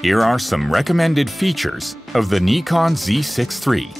Here are some recommended features of the Nikon Z6 III.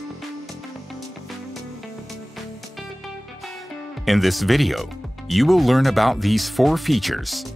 In this video, you will learn about these four features.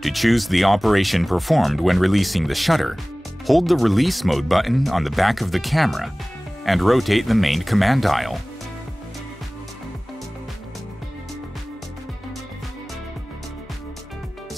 To choose the operation performed when releasing the shutter, hold the Release Mode button on the back of the camera and rotate the main command dial.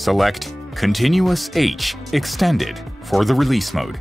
Select Continuous H Extended for the release mode.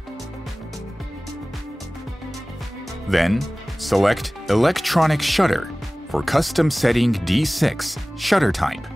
Then, select Electronic Shutter for custom setting D6 shutter type.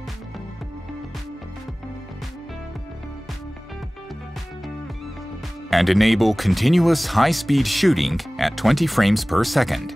and enable continuous high-speed shooting at 20 frames per second.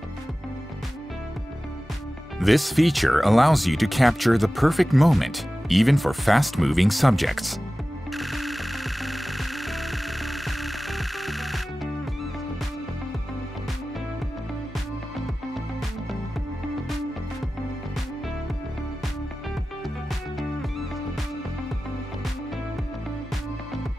This feature allows you to capture the perfect moment, even for fast-moving subjects.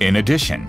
In addition,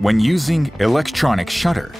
when using electronic shutter.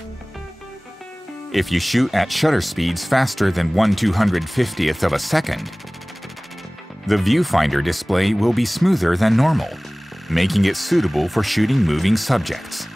If you shoot at shutter speeds faster than 1 250th of a second, the viewfinder display will be smoother than normal, making it suitable for shooting moving subjects.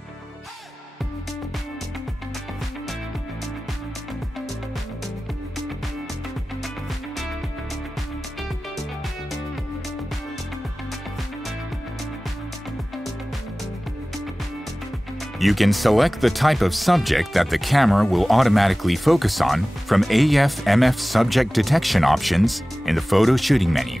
You can select the type of subject that the camera will automatically focus on from AF-MF subject detection options in the photo shooting menu.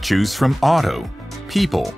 Choose from Auto, People,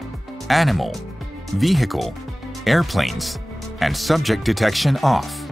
Animal, Vehicle, Airplanes, and Subject Detection off.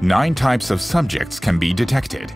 Nine types of subjects can be detected.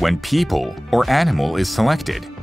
When People or Animal is selected,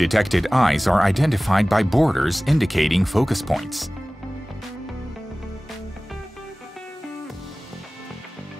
Detected eyes are identified by borders indicating focus points.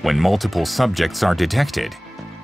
When multiple subjects are detected,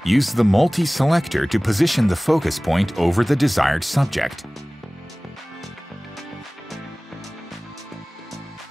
use the multi-selector to position the focus point over the desired subject.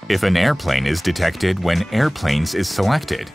If an airplane is detected when airplanes is selected,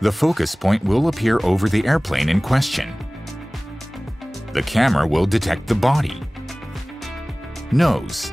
the focus point will appear over the airplane in question. The camera will detect the body, nose,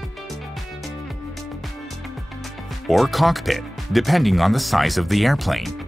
or cockpit, depending on the size of the airplane.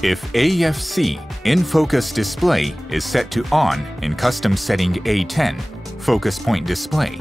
If AFC in-focus display is set to on in custom setting A10, focus point display,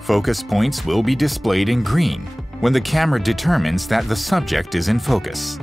Focus points will be displayed in green when the camera determines that the subject is in focus.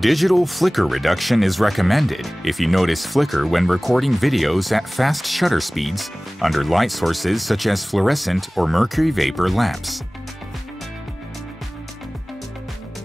Digital flicker reduction is recommended. If you notice flicker when recording videos at fast shutter speeds under light sources such as fluorescent or mercury vapor lamps.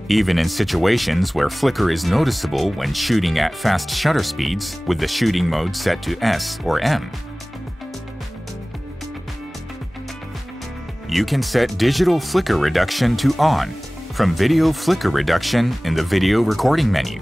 Even in situations where flicker is noticeable when shooting at fast shutter speeds with the shooting mode set to S or M, you can set digital flicker reduction to on from Video Flicker Reduction in the Video Recording menu.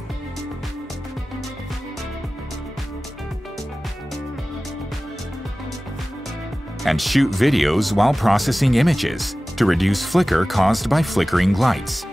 And shoot videos while processing images to reduce flicker caused by flickering lights.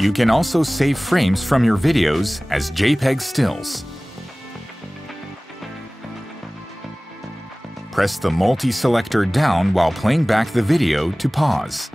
You can also save frames from your videos as JPEG stills. Press the multi-selector down while playing back the video to pause.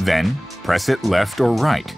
Then, press it left or right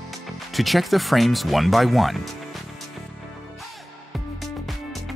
to check the frames one by one.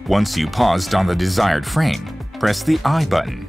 Once you paused on the desired frame, press the I button.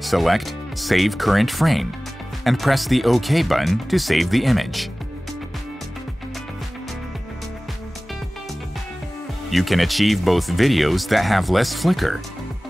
Select Save Current Frame and press the OK button to save the image. You can achieve both videos that have less flicker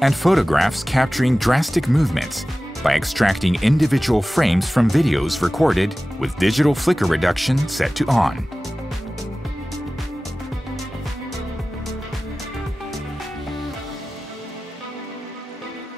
and photographs capturing drastic movements by extracting individual frames from videos recorded with digital flicker reduction set to on.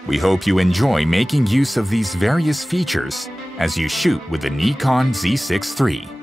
We hope you enjoy making use of these various features as you shoot with the Nikon Z6 III.